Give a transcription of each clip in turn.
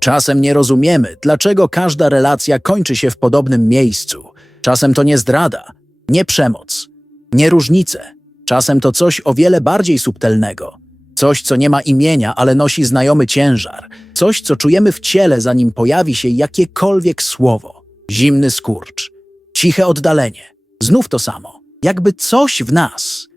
Czasem nie rozumiemy, dlaczego każda relacja kończy się w podobnym miejscu. Czasem to nie zdrada, nie przemoc, nie różnice. Czasem to coś o wiele bardziej subtelnego. Coś, co nie ma imienia, ale nosi znajomy ciężar. Coś, co czujemy w ciele, zanim pojawi się jakiekolwiek słowo. Zimny skurcz, ciche oddalenie. Znów to samo. Jakby coś w nas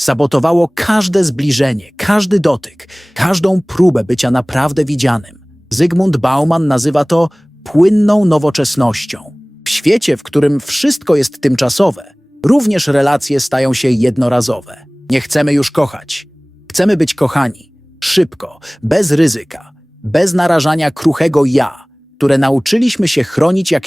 sabotowało każde zbliżenie, każdy dotyk, każdą próbę bycia naprawdę widzianym. Zygmunt Bauman nazywa to płynną nowoczesnością. W świecie, w którym wszystko jest tymczasowe, również relacje stają się jednorazowe. Nie chcemy już kochać. Chcemy być kochani. Szybko, bez ryzyka, bez narażania kruchego ja, które nauczyliśmy się chronić jak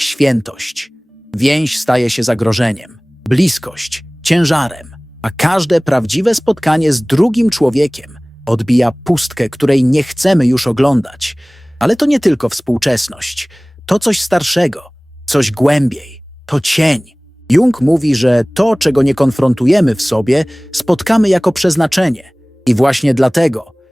świętość. Więź staje się zagrożeniem, bliskość ciężarem, a każde prawdziwe spotkanie z drugim człowiekiem odbija pustkę, której nie chcemy już oglądać. Ale to nie tylko współczesność, to coś starszego, coś głębiej, to cień. Jung mówi, że to, czego nie konfrontujemy w sobie, spotkamy jako przeznaczenie. I właśnie dlatego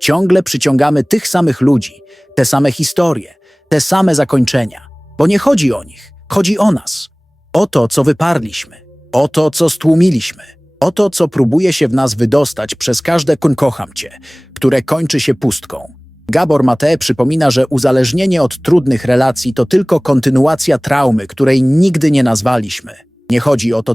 ciągle przyciągamy tych samych ludzi, te same historie, te same zakończenia. Bo nie chodzi o nich, chodzi o nas. O to, co wyparliśmy, o to, co stłumiliśmy, o to, co próbuje się w nas wydostać przez każde kun kocham cię, które kończy się pustką. Gabor Mate przypomina, że uzależnienie od trudnych relacji to tylko kontynuacja traumy, której nigdy nie nazwaliśmy. Nie chodzi o to,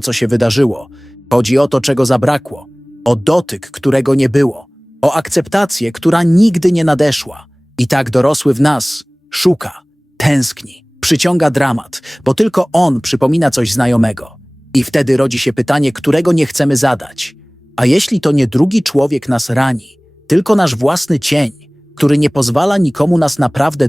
co się wydarzyło, chodzi o to, czego zabrakło, o dotyk, którego nie było, o akceptację, która nigdy nie nadeszła. I tak dorosły w nas szuka, tęskni, przyciąga dramat, bo tylko on przypomina coś znajomego. I wtedy rodzi się pytanie, którego nie chcemy zadać. A jeśli to nie drugi człowiek nas rani, tylko nasz własny cień, który nie pozwala nikomu nas naprawdę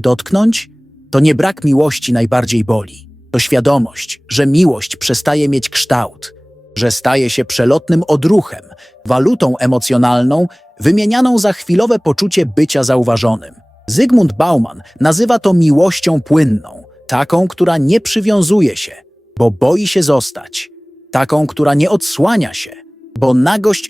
dotknąć, to nie brak miłości najbardziej boli. To świadomość, że miłość przestaje mieć kształt, że staje się przelotnym odruchem, walutą emocjonalną, wymienianą za chwilowe poczucie bycia zauważonym. Zygmunt Bauman nazywa to miłością płynną, taką, która nie przywiązuje się, bo boi się zostać, taką, która nie odsłania się, bo nagość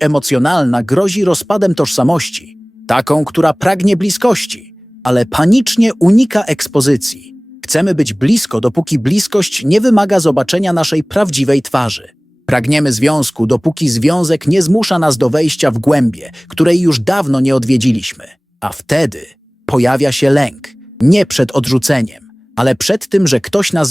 emocjonalna grozi rozpadem tożsamości, taką, która pragnie bliskości, ale panicznie unika ekspozycji. Chcemy być blisko, dopóki bliskość nie wymaga zobaczenia naszej prawdziwej twarzy. Pragniemy związku, dopóki związek nie zmusza nas do wejścia w głębie, której już dawno nie odwiedziliśmy. A wtedy pojawia się lęk, nie przed odrzuceniem, ale przed tym, że ktoś nas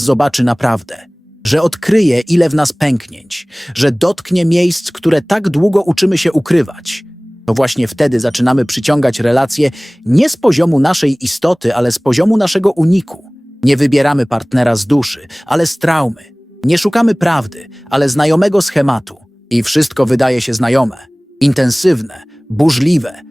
zobaczy naprawdę, że odkryje, ile w nas pęknięć, że dotknie miejsc, które tak długo uczymy się ukrywać. To właśnie wtedy zaczynamy przyciągać relacje nie z poziomu naszej istoty, ale z poziomu naszego uniku. Nie wybieramy partnera z duszy, ale z traumy. Nie szukamy prawdy, ale znajomego schematu. I wszystko wydaje się znajome. Intensywne, burzliwe,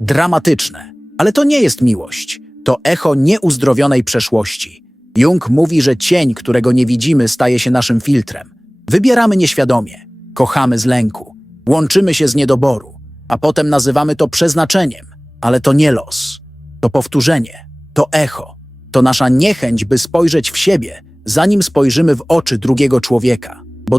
dramatyczne. Ale to nie jest miłość. To echo nieuzdrowionej przeszłości. Jung mówi, że cień, którego nie widzimy, staje się naszym filtrem. Wybieramy nieświadomie, kochamy z lęku, łączymy się z niedoboru, a potem nazywamy to przeznaczeniem. Ale to nie los. To powtórzenie, to echo, to nasza niechęć, by spojrzeć w siebie, zanim spojrzymy w oczy drugiego człowieka. Bo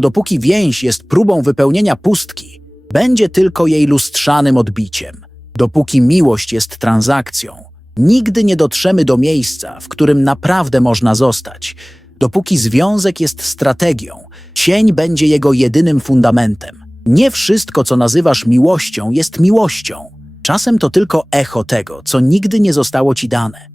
dopóki więź jest próbą wypełnienia pustki, będzie tylko jej lustrzanym odbiciem. Dopóki miłość jest transakcją, nigdy nie dotrzemy do miejsca, w którym naprawdę można zostać. Dopóki związek jest strategią, cień będzie jego jedynym fundamentem. Nie wszystko, co nazywasz miłością, jest miłością. Czasem to tylko echo tego, co nigdy nie zostało ci dane.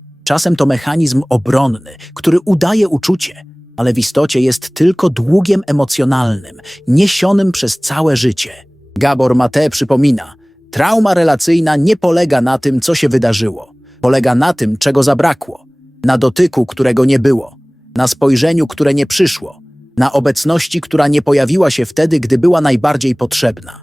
Czasem to mechanizm obronny, który udaje uczucie, ale w istocie jest tylko długiem emocjonalnym, niesionym przez całe życie. Gabor Mate przypomina, trauma relacyjna nie polega na tym, co się wydarzyło. Polega na tym, czego zabrakło. Na dotyku, którego nie było. Na spojrzeniu, które nie przyszło. Na obecności, która nie pojawiła się wtedy, gdy była najbardziej potrzebna.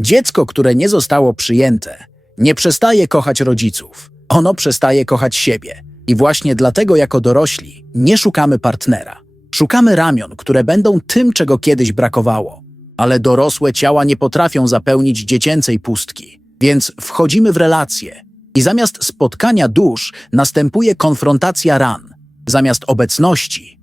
Dziecko, które nie zostało przyjęte, nie przestaje kochać rodziców. Ono przestaje kochać siebie. I właśnie dlatego jako dorośli nie szukamy partnera. Szukamy ramion, które będą tym, czego kiedyś brakowało. Ale dorosłe ciała nie potrafią zapełnić dziecięcej pustki. Więc wchodzimy w relacje i zamiast spotkania dusz następuje konfrontacja ran. Zamiast obecności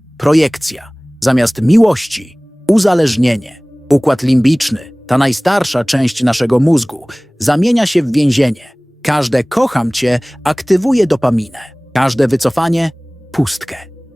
projekcja. Zamiast miłości uzależnienie. Układ limbiczny, ta najstarsza część naszego mózgu, zamienia się w więzienie. Każde kocham cię aktywuje dopaminę. Każde wycofanie pustkę.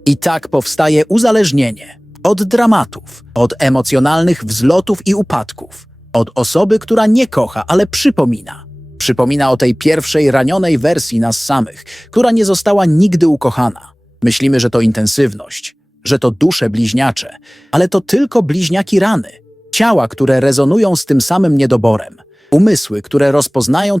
I tak powstaje uzależnienie od dramatów, od emocjonalnych wzlotów i upadków, od osoby, która nie kocha, ale przypomina. Przypomina o tej pierwszej ranionej wersji nas samych, która nie została nigdy ukochana. Myślimy, że to intensywność, że to dusze bliźniacze, ale to tylko bliźniaki rany, ciała, które rezonują z tym samym niedoborem, umysły, które rozpoznają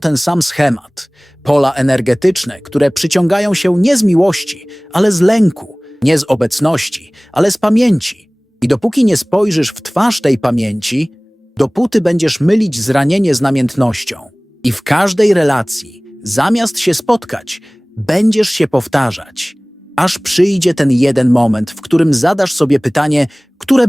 ten sam schemat, pola energetyczne, które przyciągają się nie z miłości, ale z lęku, nie z obecności, ale z pamięci. I dopóki nie spojrzysz w twarz tej pamięci, dopóty będziesz mylić zranienie z namiętnością. I w każdej relacji, zamiast się spotkać, będziesz się powtarzać, aż przyjdzie ten jeden moment, w którym zadasz sobie pytanie, które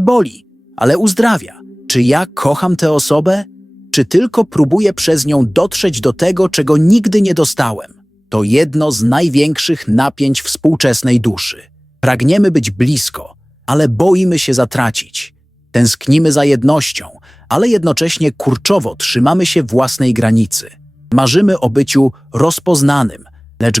boli, ale uzdrawia. Czy ja kocham tę osobę? Czy tylko próbuję przez nią dotrzeć do tego, czego nigdy nie dostałem? To jedno z największych napięć współczesnej duszy. Pragniemy być blisko, ale boimy się zatracić. Tęsknimy za jednością, ale jednocześnie kurczowo trzymamy się własnej granicy. Marzymy o byciu rozpoznanym, lecz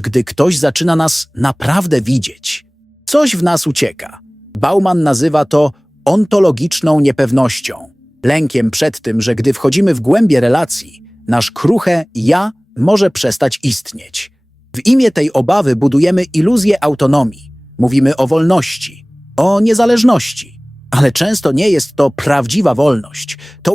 gdy ktoś zaczyna nas naprawdę widzieć, coś w nas ucieka. Bauman nazywa to ontologiczną niepewnością, lękiem przed tym, że gdy wchodzimy w głębie relacji, nasz kruche ja może przestać istnieć. W imię tej obawy budujemy iluzję autonomii. Mówimy o wolności, o niezależności, ale często nie jest to prawdziwa wolność, to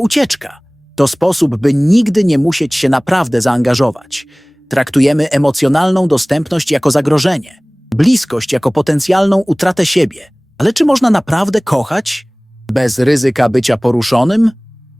ucieczka. To sposób, by nigdy nie musieć się naprawdę zaangażować. Traktujemy emocjonalną dostępność jako zagrożenie, bliskość jako potencjalną utratę siebie. Ale czy można naprawdę kochać bez ryzyka bycia poruszonym?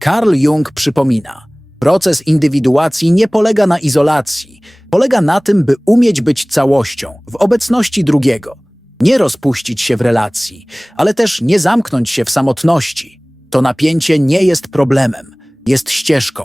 Carl Jung przypomina: proces indywiduacji nie polega na izolacji, polega na tym, by umieć być całością w obecności drugiego. Nie rozpuścić się w relacji, ale też nie zamknąć się w samotności. To napięcie nie jest problemem, jest ścieżką,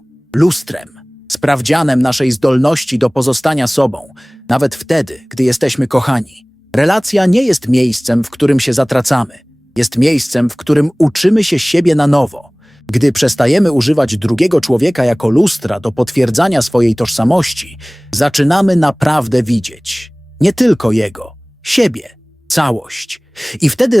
lustrem, sprawdzianem naszej zdolności do pozostania sobą, nawet wtedy, gdy jesteśmy kochani. Relacja nie jest miejscem, w którym się zatracamy. Jest miejscem, w którym uczymy się siebie na nowo. Gdy przestajemy używać drugiego człowieka jako lustra do potwierdzania swojej tożsamości, zaczynamy naprawdę widzieć nie tylko jego, siebie, całość. I wtedy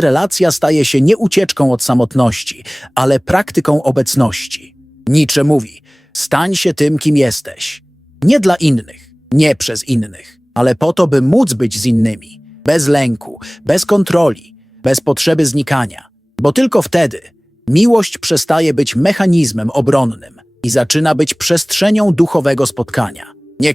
relacja staje się nie ucieczką od samotności, ale praktyką obecności. Nietzsche mówi: stań się tym, kim jesteś. Nie dla innych, nie przez innych, ale po to, by móc być z innymi, bez lęku, bez kontroli, bez potrzeby znikania. Bo tylko wtedy miłość przestaje być mechanizmem obronnym i zaczyna być przestrzenią duchowego spotkania. Nie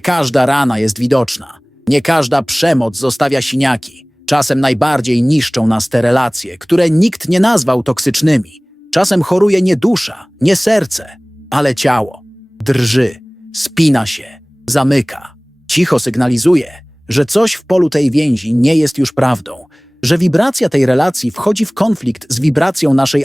każda rana jest widoczna, nie każda przemoc zostawia siniaki. Czasem najbardziej niszczą nas te relacje, które nikt nie nazwał toksycznymi. Czasem choruje nie dusza, nie serce, ale ciało. Drży, spina się, zamyka. Cicho sygnalizuje, że coś w polu tej więzi nie jest już prawdą, że wibracja tej relacji wchodzi w konflikt z wibracją naszej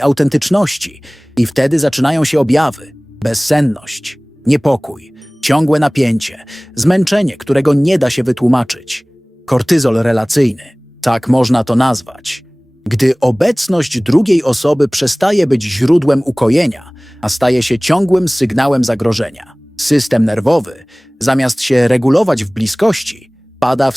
autentyczności i wtedy zaczynają się objawy: bezsenność, niepokój, ciągłe napięcie, zmęczenie, którego nie da się wytłumaczyć, kortyzol relacyjny, tak można to nazwać. Gdy obecność drugiej osoby przestaje być źródłem ukojenia, a staje się ciągłym sygnałem zagrożenia, system nerwowy, zamiast się regulować w bliskości, pada w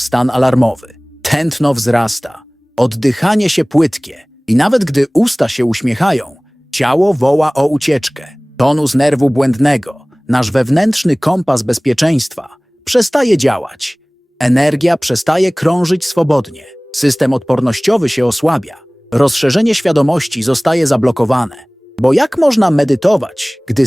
stan alarmowy. Tętno wzrasta, oddychanie się płytkie i nawet gdy usta się uśmiechają, ciało woła o ucieczkę. Tonus nerwu błędnego, nasz wewnętrzny kompas bezpieczeństwa, przestaje działać. Energia przestaje krążyć swobodnie. System odpornościowy się osłabia. Rozszerzenie świadomości zostaje zablokowane. Bo jak można medytować, gdy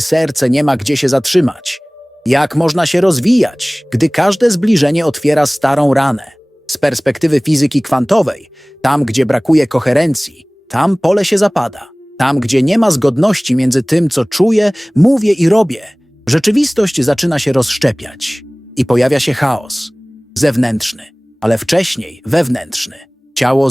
serce nie ma gdzie się zatrzymać? Jak można się rozwijać, gdy każde zbliżenie otwiera starą ranę? Z perspektywy fizyki kwantowej, tam gdzie brakuje koherencji, tam pole się zapada. Tam gdzie nie ma zgodności między tym, co czuję, mówię i robię, rzeczywistość zaczyna się rozszczepiać i pojawia się chaos. Zewnętrzny, ale wcześniej wewnętrzny. Ciało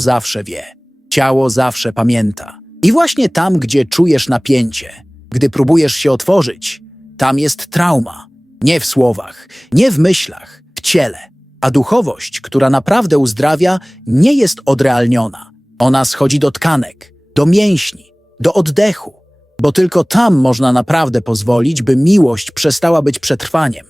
zawsze wie, ciało zawsze pamięta. I właśnie tam, gdzie czujesz napięcie, gdy próbujesz się otworzyć, tam jest trauma. Nie w słowach, nie w myślach, w ciele. A duchowość, która naprawdę uzdrawia, nie jest odrealniona. Ona schodzi do tkanek, do mięśni, do oddechu, bo tylko tam można naprawdę pozwolić, by miłość przestała być przetrwaniem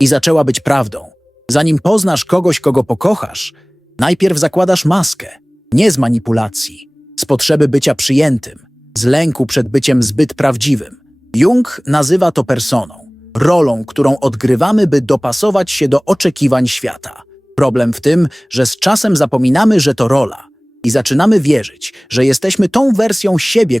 i zaczęła być prawdą. Zanim poznasz kogoś, kogo pokochasz, Najpierw zakładasz maskę, nie z manipulacji, z potrzeby bycia przyjętym, z lęku przed byciem zbyt prawdziwym. Jung nazywa to personą, rolą, którą odgrywamy, by dopasować się do oczekiwań świata. Problem w tym, że z czasem zapominamy, że to rola i zaczynamy wierzyć, że jesteśmy tą wersją siebie,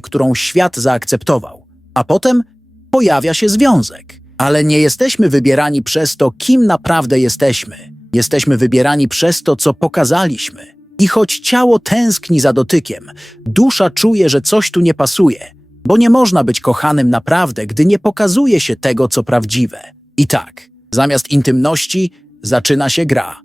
którą świat zaakceptował. A potem pojawia się związek. Ale nie jesteśmy wybierani przez to, kim naprawdę jesteśmy. Jesteśmy wybierani przez to, co pokazaliśmy. I choć ciało tęskni za dotykiem, dusza czuje, że coś tu nie pasuje, bo nie można być kochanym naprawdę, gdy nie pokazuje się tego, co prawdziwe. I tak, zamiast intymności zaczyna się gra.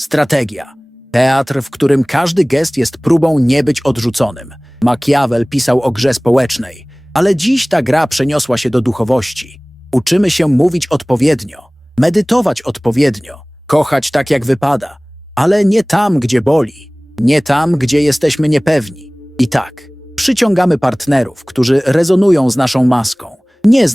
Strategia. Teatr, w którym każdy gest jest próbą nie być odrzuconym. Machiavel pisał o grze społecznej, ale dziś ta gra przeniosła się do duchowości. Uczymy się mówić odpowiednio, medytować odpowiednio, kochać tak jak wypada, ale nie tam, gdzie boli, nie tam, gdzie jesteśmy niepewni. I tak, przyciągamy partnerów, którzy rezonują z naszą maską, nie z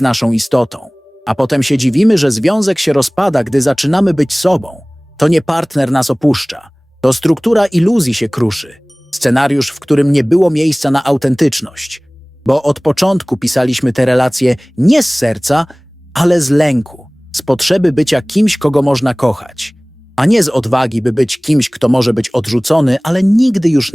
naszą istotą. A potem się dziwimy, że związek się rozpada, gdy zaczynamy być sobą. To nie partner nas opuszcza, to struktura iluzji się kruszy. Scenariusz, w którym nie było miejsca na autentyczność. Bo od początku pisaliśmy te relacje nie z serca, ale z lęku, z potrzeby bycia kimś, kogo można kochać, a nie z odwagi, by być kimś, kto może być odrzucony, ale nigdy już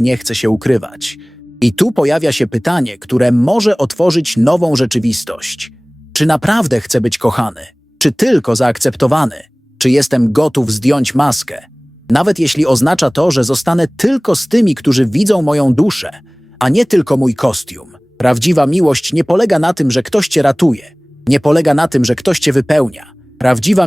nie chce się ukrywać. I tu pojawia się pytanie, które może otworzyć nową rzeczywistość. Czy naprawdę chcę być kochany? Czy tylko zaakceptowany? Czy jestem gotów zdjąć maskę? Nawet jeśli oznacza to, że zostanę tylko z tymi, którzy widzą moją duszę, a nie tylko mój kostium. Prawdziwa miłość nie polega na tym, że ktoś cię ratuje, nie polega na tym, że ktoś cię wypełnia. Prawdziwa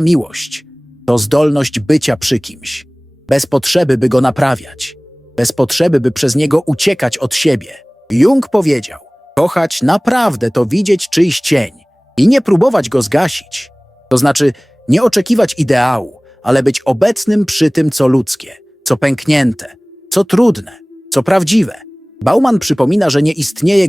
miłość to zdolność bycia przy kimś, bez potrzeby, by go naprawiać, bez potrzeby, by przez niego uciekać od siebie. Jung powiedział: Kochać naprawdę to widzieć czyjś cień i nie próbować go zgasić. To znaczy, nie oczekiwać ideału, ale być obecnym przy tym, co ludzkie, co pęknięte, co trudne, co prawdziwe. Bauman przypomina, że nie istnieje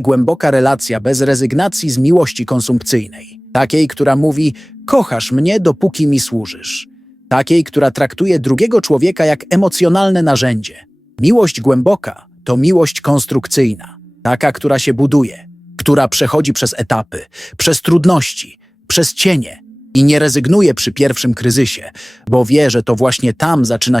głęboka relacja bez rezygnacji z miłości konsumpcyjnej, takiej, która mówi: Kochasz mnie, dopóki mi służysz, takiej, która traktuje drugiego człowieka jak emocjonalne narzędzie. Miłość głęboka to miłość konstrukcyjna, taka, która się buduje, która przechodzi przez etapy, przez trudności, przez cienie i nie rezygnuje przy pierwszym kryzysie, bo wie, że to właśnie tam zaczyna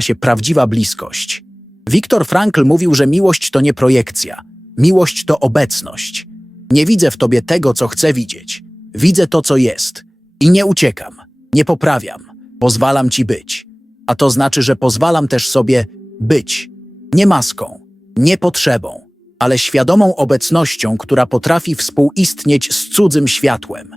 się prawdziwa bliskość. Viktor Frankl mówił, że miłość to nie projekcja, miłość to obecność. Nie widzę w tobie tego, co chcę widzieć. Widzę to, co jest. I nie uciekam, nie poprawiam, pozwalam ci być. A to znaczy, że pozwalam też sobie być. Nie maską, nie potrzebą, ale świadomą obecnością, która potrafi współistnieć z cudzym światłem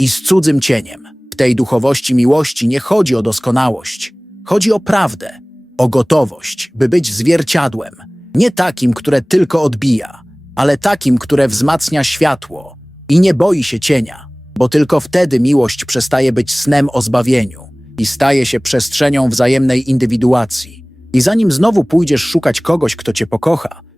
i z cudzym cieniem. W tej duchowości miłości nie chodzi o doskonałość, chodzi o prawdę, o gotowość, by być zwierciadłem, nie takim, które tylko odbija, ale takim, które wzmacnia światło i nie boi się cienia, bo tylko wtedy miłość przestaje być snem o zbawieniu i staje się przestrzenią wzajemnej indywiduacji. I zanim znowu pójdziesz szukać kogoś, kto cię pokocha,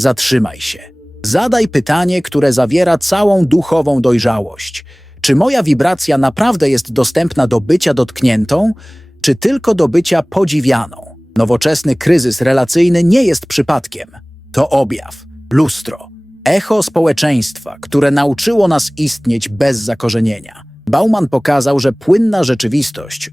zatrzymaj się. Zadaj pytanie, które zawiera całą duchową dojrzałość. Czy moja wibracja naprawdę jest dostępna do bycia dotkniętą, czy tylko do bycia podziwianą? Nowoczesny kryzys relacyjny nie jest przypadkiem. To objaw, lustro, echo społeczeństwa, które nauczyło nas istnieć bez zakorzenienia. Bauman pokazał, że płynna rzeczywistość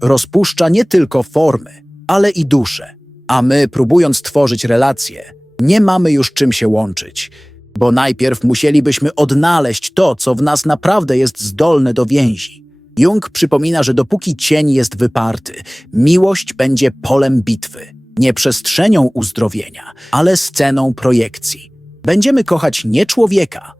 rozpuszcza nie tylko formy, ale i duszę. A my, próbując tworzyć relacje, nie mamy już czym się łączyć, bo najpierw musielibyśmy odnaleźć to, co w nas naprawdę jest zdolne do więzi. Jung przypomina, że dopóki cień jest wyparty, miłość będzie polem bitwy, nie przestrzenią uzdrowienia, ale sceną projekcji. Będziemy kochać nie człowieka,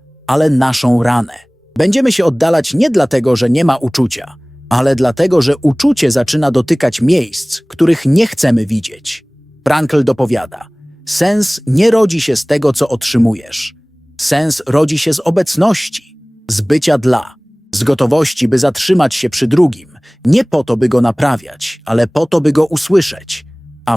ale naszą ranę. Będziemy się oddalać nie dlatego, że nie ma uczucia, ale dlatego, że uczucie zaczyna dotykać miejsc, których nie chcemy widzieć. Frankl dopowiada: Sens nie rodzi się z tego, co otrzymujesz. Sens rodzi się z obecności, z bycia dla, z gotowości, by zatrzymać się przy drugim, nie po to, by go naprawiać, ale po to, by go usłyszeć. A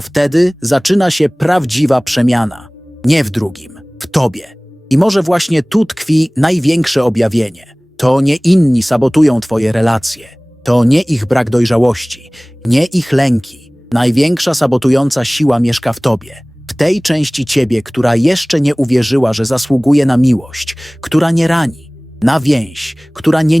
wtedy zaczyna się prawdziwa przemiana. Nie w drugim, w tobie. I może właśnie tu tkwi największe objawienie. To nie inni sabotują twoje relacje. To nie ich brak dojrzałości, nie ich lęki. Największa sabotująca siła mieszka w tobie. W tej części ciebie, która jeszcze nie uwierzyła, że zasługuje na miłość, która nie rani, na więź, która nie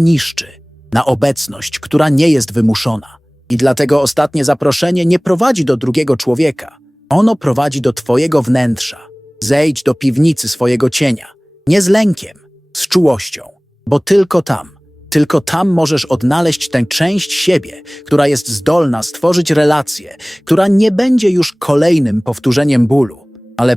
niszczy, na obecność, która nie jest wymuszona. I dlatego ostatnie zaproszenie nie prowadzi do drugiego człowieka. Ono prowadzi do twojego wnętrza. Zejdź do piwnicy swojego cienia. Nie z lękiem, z czułością. Bo tylko tam, tylko tam możesz odnaleźć tę część siebie, która jest zdolna stworzyć relację, która nie będzie już kolejnym powtórzeniem bólu, ale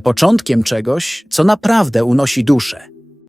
początkiem czegoś, co naprawdę unosi duszę.